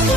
What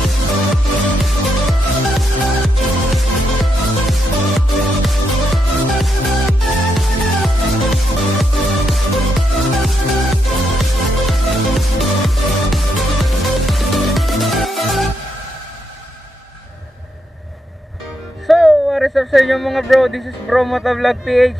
is up sa inyo mga bro? This is Bro Motovlog PH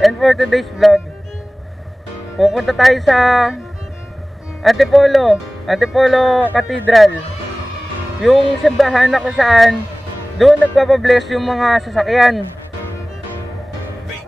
And for today's vlog Pupunta tayo sa Antipolo Antipolo Cathedral. Yung simbahan na kung saan Doon nagpapabless yung mga sasakyan.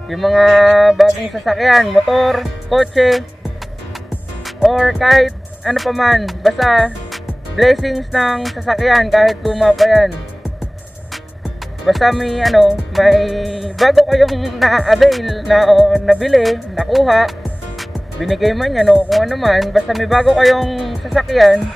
Yung mga bagong sasakyan Motor, kotse Or kahit ano pa man Basta blessings ng sasakyan kahit luma pa yan. Basta may ano, may bago kayong na-avail na o nabili, nakuha, binigay man yan o kung ano man, basta may bago kayong sasakyan,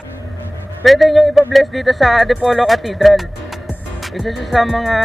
pwede nyo ipa-bless dito sa Adipolo Cathedral. Isa siya sa mga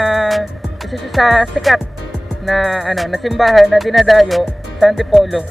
isa siya sa sikat na ano, na simbahan na dinadayo sa Antipolo.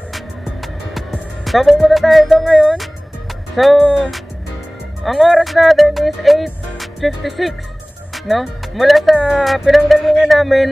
So pumunta tayo doon ngayon. So ang oras natin is 8:56 no? Mula sa pinanggalingan namin,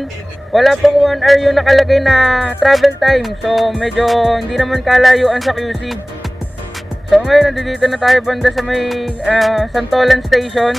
wala pang 1 hour yung nakalagay na travel time. So, medyo hindi naman kalayuan sa QC. So, ngayon, nandito na tayo banda sa may uh, Santolan Station.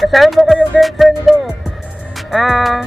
Kasama ko yung girlfriend ko. Ah,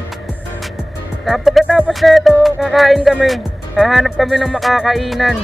uh, pagkatapos na ito, kakain kami. Hahanap kami ng makakainan.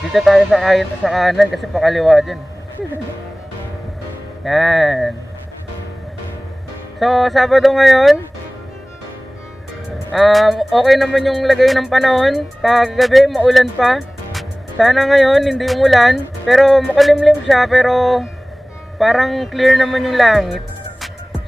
Dito tayo sa, sa kanan kasi pakaliwa dyan. Yan. So, Sabado ngayon. Um, okay naman yung lagay ng panahon. Kagabi, maulan pa. Sana ngayon, hindi umulan. Pero makulimlim siya, pero parang clear naman yung langit.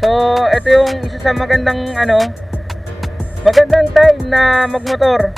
So, ito yung isa sa magandang ano, magandang time na magmotor.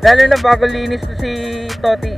Lalo na bago linis si Toti.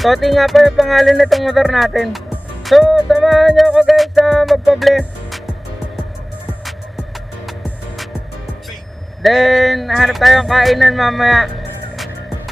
Toti nga pa yung pangalan nitong motor natin. Nyo ako guys na magpa-bless. Then, hanap tayong kainan mamaya.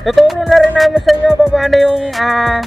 Tuturo na rin namin sa inyo paano yung uh,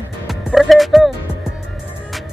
proseso.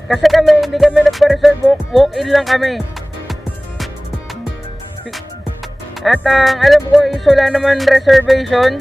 Kasi kami, hindi kami nagpa-reserve, walk-in lang kami. At ang uh, alam ko is wala naman reservation.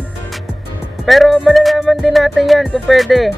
Pero malalaman din natin yan kung pwede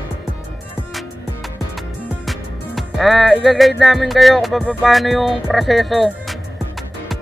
uh, i-guide namin kayo kung paano yung proseso.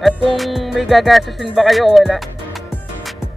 At kung may gagastusin ba kayo o wala.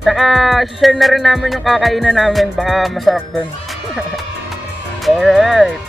Saka share na rin namin yung kakainan namin. Baka masarap dun. Alright.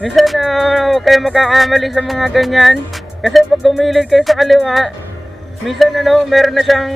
Minsan uh, huwag kayo magkakamali sa mga ganyan. Kasi pag gumilid kayo sa kaliwa minsan ano meron na siyang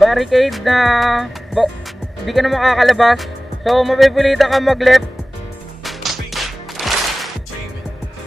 barricade na hindi ka na makakalabas. So mapipilitan ka mag left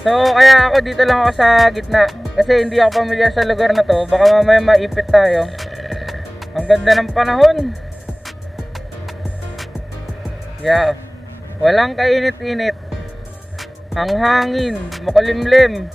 So kaya ako dito lang ako sa gitna kasi hindi ako pamilyar sa lugar na to. Baka mamaya maipit tayo. Ang ganda ng panahon. Yeah. Walang kainit-init. Ang hangin, makulimlim.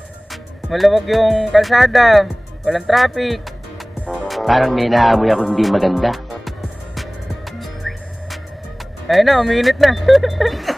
Malawag yung kalsada. Walang traffic. Parang may naamoy ako hindi maganda. Ayun na, uminit na.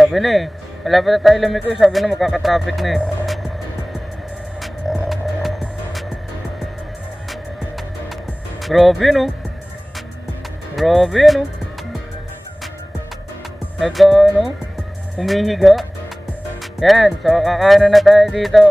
Sabi na eh. Wala pa tayo lumiko. Sabi na magkaka-traffic na eh. Grabe no. Grabe no. Nagka ano. Humihiga. Yan. So kakanan na tayo dito.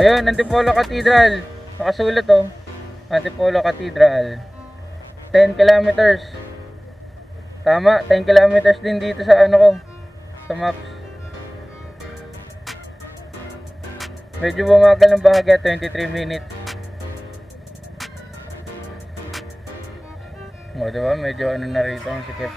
Ayun. Antipolo Cathedral. Nakasulat oh. Antipolo Cathedral. 10 kilometers. Tama, 10 kilometers din dito sa ano ko, sa maps. Medyo bumagal ng bahagya, 23 minutes. O, diba? Medyo ano na rito ang sikip.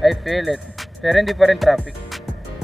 I feel it. Pero hindi pa rin traffic.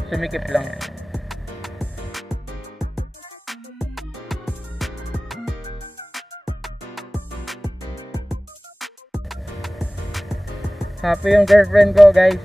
Sumikip lang. Happy yung girlfriend ko guys.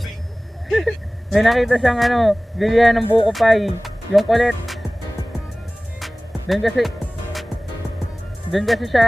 May nakita siyang ano, bilihan ng buko pie. Yung kulit. Doon kasi doon kasi siya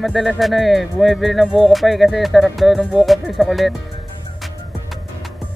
madalas ano eh, bumibili ng buko pie kasi sarap daw ng buko pie sa kulit.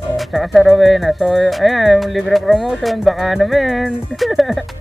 Oh, tsaka sa Rowena. So, ayan, libre promotion, baka naman.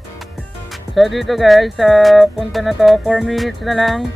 so, dito guys, sa punto na to, 4 minutes na lang.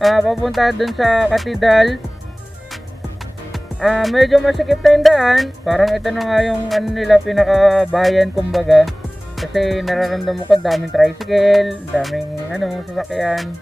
Uh, papunta dun sa katedral. Uh, medyo masikip na yung daan. Parang ito na nga yung ano nila, pinakabayan kumbaga. Kasi nararamdaman ko daming tricycle, daming ano, sasakyan.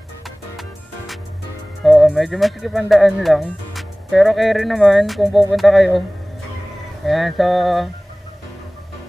Oo, medyo masikip ang daan lang. Pero carry naman kung pupunta kayo. Ayan, so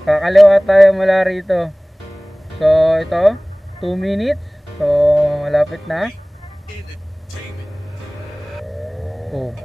kakaliwa tayo mula rito. So, ito, 2 minutes. So, malapit na. Oh.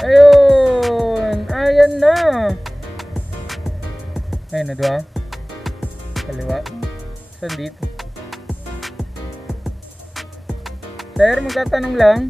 Ayun! Ayan na! Ayun na, diba? kaliwa. Saan dito? Sir magtatanong lang.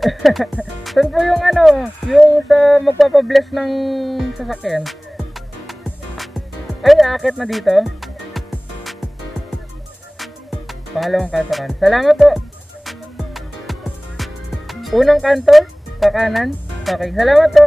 Saan po yung ano yung sa magpapabless ng sasakyan? Ay akit na dito. Pangalawang kanto kan salamat po. Unang kanto kakanan okay salamat po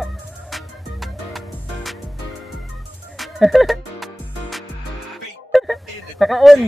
Naka-on.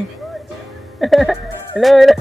hello, hello.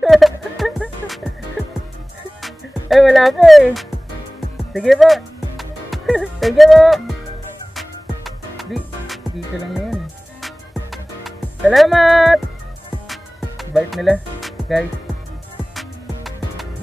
Ay, wala po eh. Sige po. Sige po. Di, dito lang yun. Salamat! Bait nila, guys.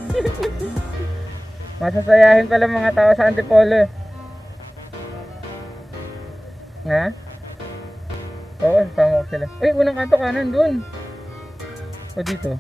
Masasayahin pala mga tao sa Antipolo. Nga? Oo, sama ko sila. Ay, unang kanto kanan dun. O dito.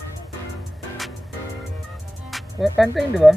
Kanto yun, di ba?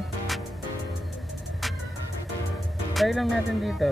Try lang natin dito.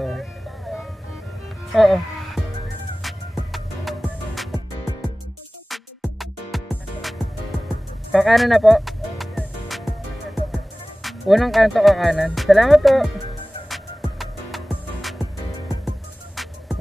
Oo. Kakanan na po. Unang kanto kakanan. Salamat po.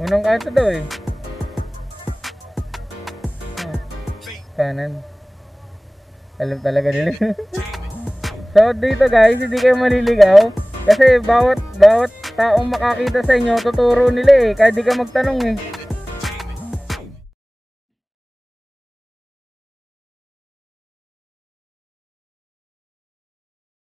Unang kanto daw eh. kanan alam talaga nila so dito guys hindi kayo maliligaw kasi bawat bawat taong makakita sa inyo tuturo nila eh kahit di ka magtanong eh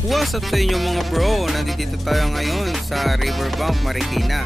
What's up sa inyo mga bro? Nandito tayo ngayon sa Riverbank, Marikina.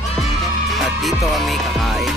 At dito kami kakain.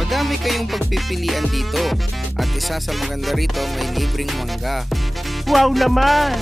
Madami kayong pagpipilian dito. At isa sa maganda rito may libreng mangga. Wow naman!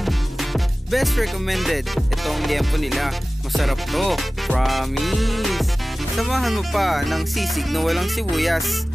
Best recommended. Itong liempo nila. Masarap to. Promise! Samahan mo pa ng sisig na walang sibuyas.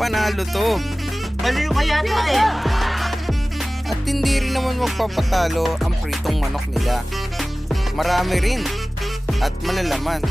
Panalo to. Baliw kaya to eh! At hindi rin naman magpapatalo ang pritong manok nila. Marami rin at malalaman.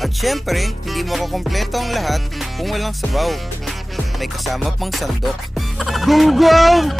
At syempre, hindi makukompleto ang lahat kung walang sabaw. may kasama pang sandok. Gunggong!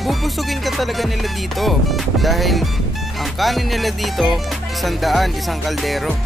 Bubusugin ka talaga nila dito dahil ang kanin nila dito, isang daan, isang kaldero.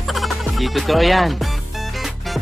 Di totoo yan.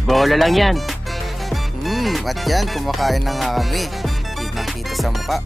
Bola lang yan. Hmm, at yan, kumakain na nga kami. Kitang kita sa muka.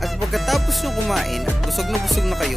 At pagkatapos nyo kumain at busog na busog na kayo,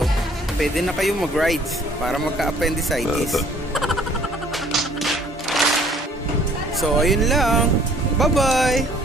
pwede na kayo mag-rides para magka-appendicitis. So, ayun lang. Bye-bye!